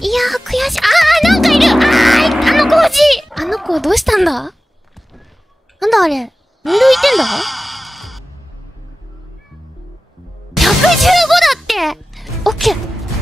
いやー、悔しい。あー、なんかいるあー、あの子欲しいあの子どうしたんだ？なんだあれ？なんで浮いてんだ ?115 だってオッケー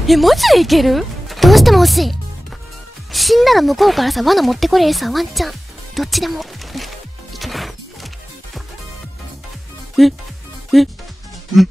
え、マジでいける？どうしても欲しい。死んだら向こうからさ、罠持ってこれるさ、ワンチャン。どっちでも。いけるえ、えん、